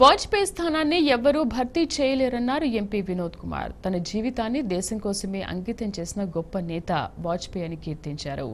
వాజ్పేయి స్థానాన్ని ఎవ్వరూ భర్తీ చేయలేరన్నారు ఎంపీ వినోద్ కుమార్. తన జీవితాన్ని దేశం కోసమే అంకితం చేసిన గొప్ప నేత వాజ్పేయి అని కీర్తించారు.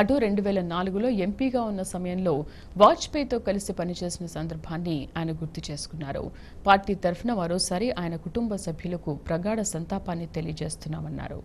అటు రెండు వేల నాలుగులో ఎంపీగా ఉన్న సమయంలో వాజ్పేయితో కలిసి పనిచేసిన సందర్భాన్ని ఆయన గుర్తు చేసుకున్నారు. పార్టీ తరఫున మరోసారి ఆయన కుటుంబ సభ్యులకు ప్రగాఢ సంతాపాన్ని తెలియజేస్తున్నామన్నారు.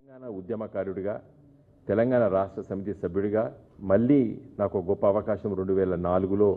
తెలంగాణ ఉద్యమకారుడిగా తెలంగాణ రాష్ట్ర సమితి సభ్యుడిగా మళ్ళీ నాకు గొప్ప అవకాశం రెండు వేల నాలుగులో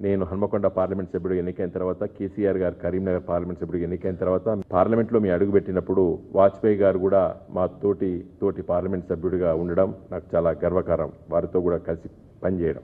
నేను హన్మకొండ పార్లమెంట్ సభ్యుడు ఎన్నికైన తర్వాత కేసీఆర్ గారు కరీంనగర్ పార్లమెంట్ సభ్యుడు ఎన్నికైన తర్వాత పార్లమెంట్లో మీ అడుగుపెట్టినప్పుడు వాజ్పేయి గారు కూడా మా తోటి తోటి పార్లమెంట్ సభ్యుడిగా ఉండడం నాకు చాలా గర్వకారం. వారితో కూడా కలిసి పనిచేయడం.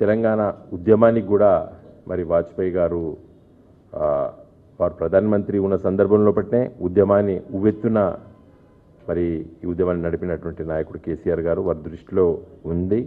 తెలంగాణ ఉద్యమానికి కూడా మరి వాజ్పేయి గారు వారు ప్రధానమంత్రి ఉన్న సందర్భంలో పట్టినే ఉద్యమాన్ని ఉవ్వెత్తున మరి ఈ ఉద్యమాన్ని నడిపినటువంటి నాయకుడు కేసీఆర్ గారు వారి దృష్టిలో ఉంది.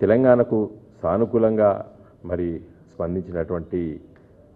తెలంగాణకు సానుకూలంగా మరి స్పందించినటువంటి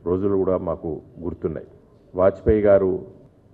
రోజులు కూడా మాకు గుర్తున్నాయి. వాజ్పేయి గారు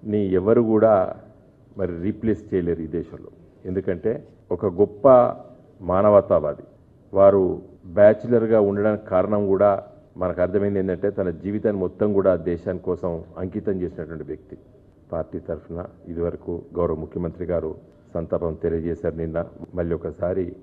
ని ఎవరు కూడా మరి రీప్లేస్ చేయలేరు ఈ దేశంలో. ఎందుకంటే ఒక గొప్ప మానవతావాది. వారు బ్యాచులర్గా ఉండడానికి కారణం కూడా మనకు అర్థమైంది ఏంటంటే తన జీవితాన్ని మొత్తం కూడా దేశాని కోసం అంకితం చేసినటువంటి వ్యక్తి. పార్టీ తరఫున ఇదివరకు గౌరవ ముఖ్యమంత్రి గారు సంతాపం తెలియజేశారు నిన్న. మళ్ళీ ఒకసారి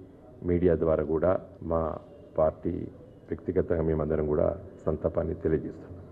మీడియా ద్వారా కూడా మా పార్టీ వ్యక్తిగతంగా మేమందరం కూడా సంతాపాన్ని తెలియజేస్తున్నాం.